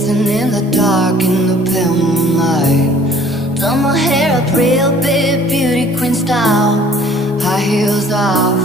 Dancing in the dark in the pale moonlight. Done my hair up real big, beauty queen style. High heels off,